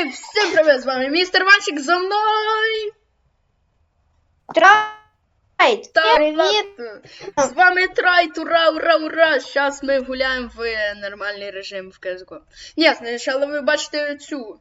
Ей, всім привіт, з вами містер Ванчик за мною! Трайт, Та привіт! З вами Трайт, ура, ура, ура! Зараз ми гуляємо в нормальний режим в CSGO. Ні, спочатку ви бачите цю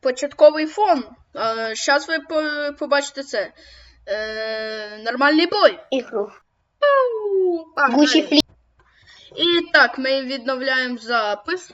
початковий фон, а зараз ви по- побачите це. Е, нормальний бой. Ігру. Пау! Погнали. Гучі флі. І так, ми відновляємо запис.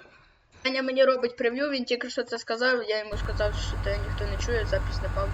Аня мені робить прев'ю, він тільки що це сказав, я йому сказав, що те ніхто не чує, запис не пав.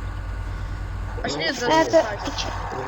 Пошли за Це...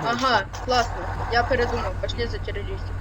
Ага, класно. Я передумав, пошли за терористів.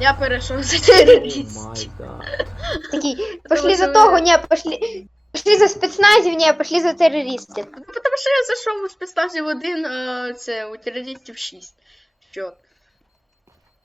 Я перейшов за терористів. Такий, пошли за того, ні, пошли. Пошли за спецназів, ні, пошли за терористів. Ну, Тому що я зайшов у спецназів один, а це у терористів 6. Що?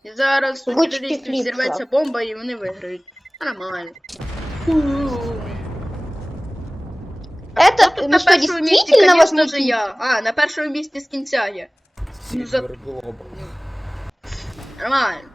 І зараз у терористів зірветься бомба і вони виграють. Нормально. Фу. Это, Тут ну на что, першому місці, действительно конечно возможно? же, я. А, на першому місці з кінця є. Ну, за- Сіверглоба. Нормально.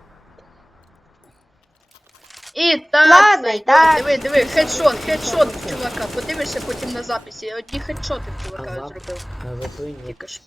І так, Ладно, це, і так. диви, диви, хедшот, хедшот в чувака. Подивишся потім на записі. Одні хедшоти в чувака Ага. зробив. На ВП ні. Тільки ж.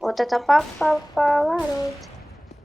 Вот это папа поворот.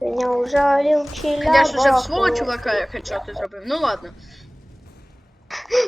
Меня ужалил челябах. Конечно же, в свого чувака я хедшоти зробив. Ну ладно.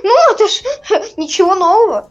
Ну, это ж ничего нового.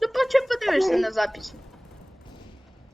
Ну потім подивишся на записі.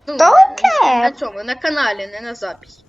Ну, Та окей. На цьому, на каналі, не на записі.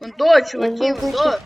Вон до, чуваків, буду до.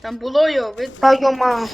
Там було його видно. Та йома.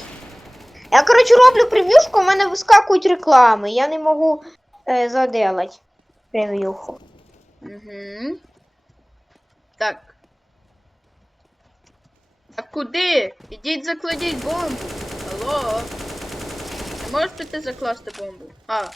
Я, короче, роблю прев'юшку, у мене вискакують реклами. Я не можу е, заделать прев'юху. Угу. Так. А куди? Ідіть закладіть бомбу. Алло. Не можете ти закласти бомбу? А. В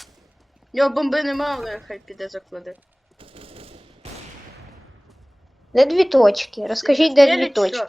нього бомби нема, але хай піде закладе. Де дві точки? Розкажіть, де дві точки.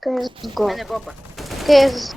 CSGO. мене бомба.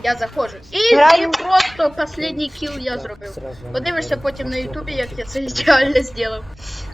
Я заходжу. І Граю. просто останній кіл я зробив. Подивишся потім на ютубі, як я це ідеально зробив.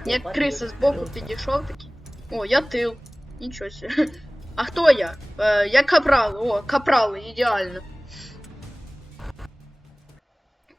Як криса збоку підійшов такий. О, я тил. Нічого себе. А хто я? Е, я капрал. О, капрал, ідеально.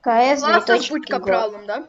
КС, дві Класно точки. будь Go. капралом, да?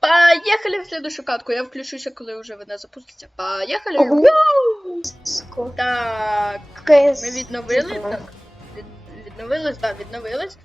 Поехали в следующую катку. Я включуся, коли вже вона запуститься. Поехали. Ого. Так, КС. ми відновили, так. Від, відновились, так, да, відновились.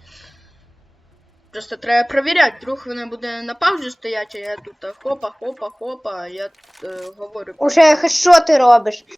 Просто треба перевіряти, вдруг вона буде на паузі стояти, а я тут хопа, хопа, хопа, я е, говорю. Уже що ти робиш?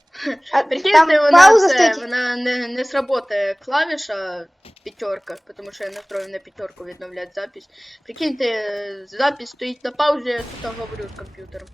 А, Прикиньте, там вона, пауза це, стоїть. вона не, не сработає клавіша п'ятерка, тому що я настроїв на п'ятерку відновляти запись. Прикиньте, запись стоїть на паузі, я тут говорю з комп'ютером.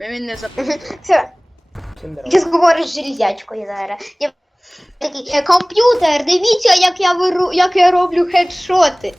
Він не запустить. Все, ти говориш з железячкою зараз. Я такий, «Е, комп'ютер, дивіться, як я виру, як я роблю хедшоти.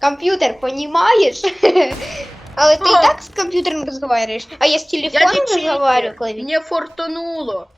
Комп'ютер, понімаєш? Але ти і так з комп'ютером розмовляєш, а я з телефоном розмовляю, коли він. мені фортануло.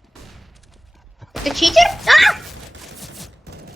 Ти читер? А!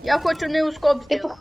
Я хочу не ускоп Ти пох-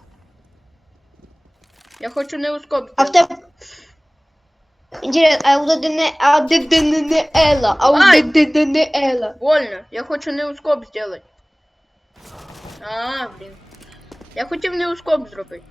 Я хочу не ускоп А в тебе... Інтересно, а у ДДН... А у ДДН Ела, а у Ай! ДДН Ела. Больно. Я хочу не ускоп зробити. А, блін. Я хотів не ускоп зробити.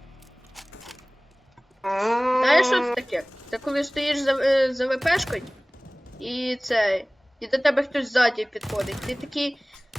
Знаєш, що це таке? Це коли стоїш за, е, за ВПшкою і це. І до тебе хтось ззаді підходить. Ти такий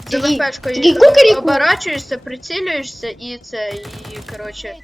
за ВПшкою е, оборачуєшся, прицілюєшся і це, і коротше,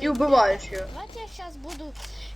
і вбиваєш його. Давайте я сейчас буду,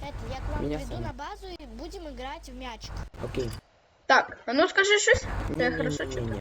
это, я к вам Меня приду сами. на базу и будем играть в мячик. Окей. Так, а ну скажи щось. Це Ні, хорошо ні.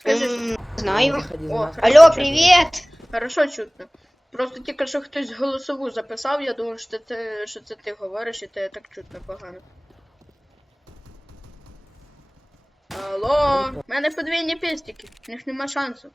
Скажи Знаю. О. Алло, привіт! Хорошо чутно. Просто тільки що хтось голосову записав, я думав, що це, що це ти говориш, і тебе так чутно погано. Алло, в мене подвійні пестики, в них нема шансу.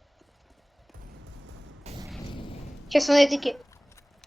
Сейчас вони такі.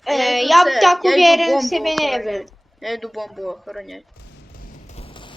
Я Е, я б так уверен в себе не був. Я йду бомбу охороняти.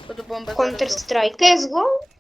Буду бомба. Counter-Strike. CSGO?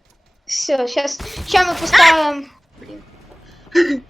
Все, сейчас, сейчас мы поставим... Блін.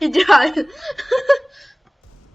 Ідеально.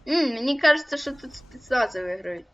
М, мені кажеться, що тут спецнази виграють.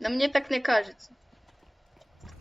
Но мені так не кажеться.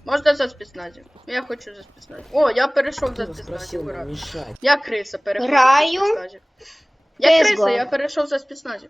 Можна за спецназів. Я хочу за спецназів. О, я перейшов за Кто вас спецназів. просил Ура. нам мешать? Я криса перейшов Граю. за спецназів. Я CS:GO. криса, я перейшов за спецназів.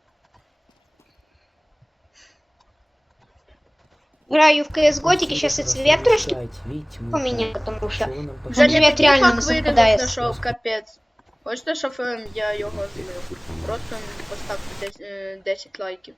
Граю в CSGO, тільки Кто сейчас вас цвет трошки мешать? Видите, мы поменял, так. потому что... Чего нам Жаль, Женя, я такий реально факт не вирізав, совпадає з- знайшов, капець. Хочете, щоб ем, я його злив? Просто поставте десь, е, 10 лайків.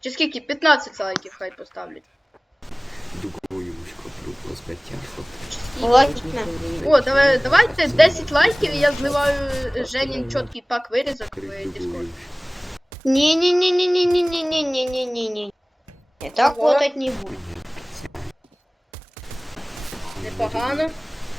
Чи скільки? 15 лайків хай поставлять. Дуговую мушку плюс подтяжку. Логично. О, давай, давайте 10 лайків і я зливаю е, Женін чіткий пак вирізок в Discord. Не-не-не-не-не-не-не-не-не-не-не. Я так Ого. лутать не буду. Непогано.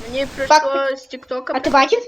Мені прийшло з Тіктока. А ты бачив?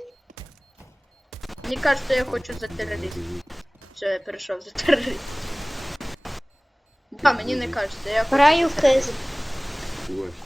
Мені кажеться, я хочу за терорист. Все, я перейшов за терорист. Да, мені не кажеться, я хочу. Граю в CSGO.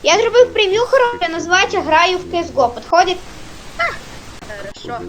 Я зробив прев'ю хороше, називається Граю в CSGO. Підходить? Хорошо.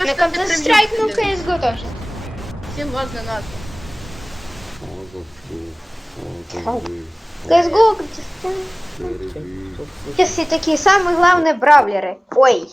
На Що ти Counter-Strike, ну прев'ю CSGO теж. Всім вас не надо. CSGO, сейчас все такие самые главные бравлеры. Ой.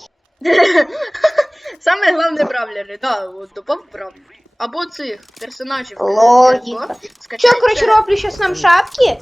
Саме головне бравлери, да, от добав бравлер. Або цих персонажів. Логіка. CS:GO. Що, Скачайте. короче, роблю сейчас нам шапки?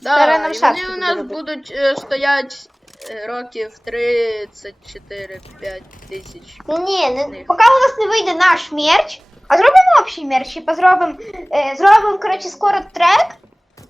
Да, Зараз нам і шапки вони у буду нас робити. будуть е, стоять е, років 34-5 тисяч. Ні, не, поки у нас не вийде наш мерч, а зробимо общий мерч, і позробимо, е, зробимо, короче, скоро трек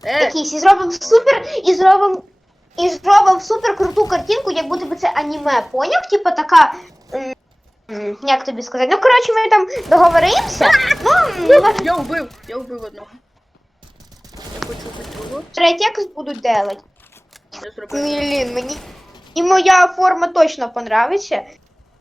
Е, якийсь, і зробимо супер, і зробимо, і зробимо супер круту картинку, як будто би це аніме, поняв? Типа така, м, м, як тобі сказати, ну, коротше, ми там договоримося, ну, м, я вбив, я вбив одного. Я хочу вбити другого. третєкс будуть делать. Я зробив. Блін, мені і моя форма точно понравиться.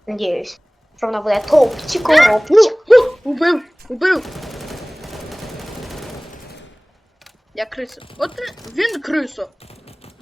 Надіюсь, що вона буде топчик, коробчик. Убив, убив. Я криса. От він криса.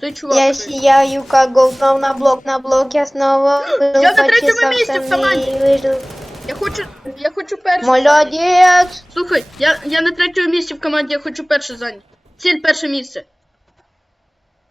Той чувак. Я криса. сияю, как голдном на блок, на блок я снова был Я на третьем месте в команде. Я хочу. Я хочу перший. Молодец! Слухай, я, я на третьому місці в команді, я хочу перше зайняти. Ціль перше місце.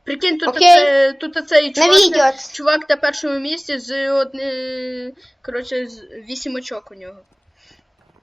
Прикинь, тут, Окей. оце, тут оцей чувак, відео. на, чувак на першому місці з одне, коротше, з 8 очок у нього.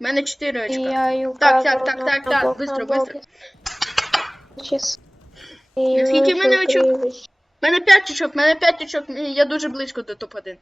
У мене 4 очка. Сияю, Так, так, так, так, так, быстро, быстро. Скільки в мене очок? У мене 5 очок, у мене 5 очок, я дуже близько до топ-1.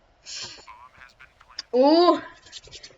О!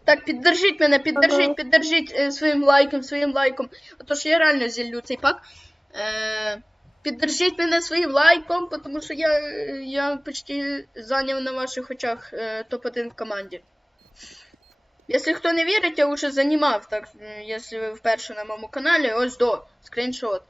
Так, піддержіть мене, піддержіть, піддержіть е, своїм лайком, своїм лайком. Отож я реально зіллю цей пак. Е, піддержіть мене своїм лайком, тому що я, е, я почти зайняв на ваших очах е, топ-1 в команді. Якщо хто не вірить, я вже займав, так, е, якщо ви вперше на моєму каналі, ось до, скріншот.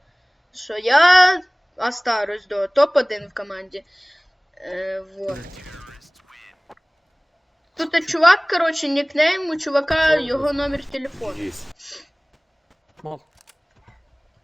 Що я Астар, ось до, топ-1 в команді. Е, вот. Тут чувак, короче, нікнейм у чувака його номер телефону.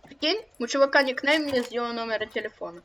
Прикинь, у чувака нікнейм є з його номера телефону.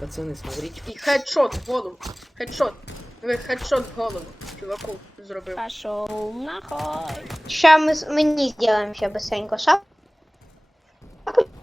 пацаны, смотрите. І хедшот в голову. Хедшот. Ви хедшот в голову чуваку зробив. Пошел нахуй. Ща ми, з- мені сделаем ще быстренько шапку,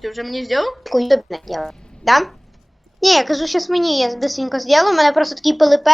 Ти вже мені зробив? і тобі наделаем. Да? Ні, я кажу, щас мені я быстренько сделаю, у мене просто такий ПЛП,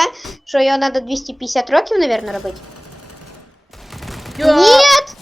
що його треба 250 років, наверное, робити. Нет!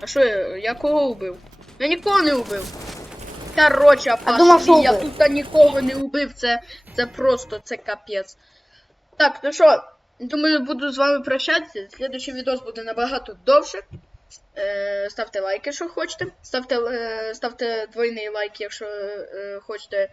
А що я, я кого убив? Я нікого не убив. Короче, Апаш, думав, що я убив. тут нікого не убив, це, це просто, це капець. Так, ну що, думаю, буду з вами прощатися. Слідуючий відос буде набагато довше. Е, ставте лайки, якщо хочете. Ставте, е, ставте двойний лайк, якщо е, хочете,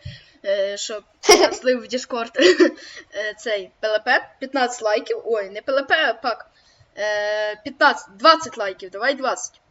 е, щоб я слив в Discord е, цей ПЛП. 15 лайків. Ой, не ПЛП, а пак. Е, 15, 20 лайків, давай 20.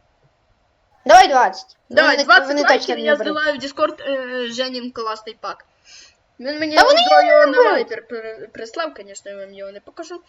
Давай 20. Давай, 20 вони лайків, точно не я беруть. в Discord е, Женін класний пак. Він мені Та вони його вайбер при- прислав, звісно, я вам його не покажу.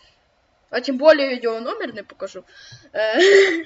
А тим більше його номер не покажу. Е,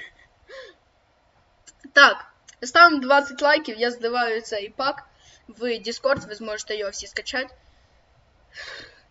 Так, ставимо 20 лайків, я здаваю цей пак в Discord, ви зможете його всі скачати.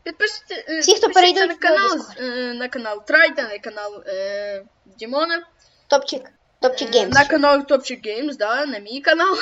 Підпишіться, е, Всі, хто підпишіться перейдуть на в канал, Discord. е, на канал Трайда, на канал е, Дімона. Топчик. Топчик Е, Геймс. На канал Topchick Games, да, на мій канал.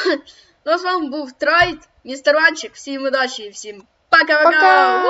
Ну а з вами був Трайт, містер Ванчик. Всім удачі і всім пока-пока!